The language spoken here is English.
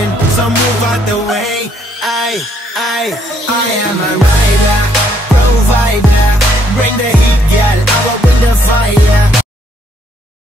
in. So move out the way. I, I, I am a rider.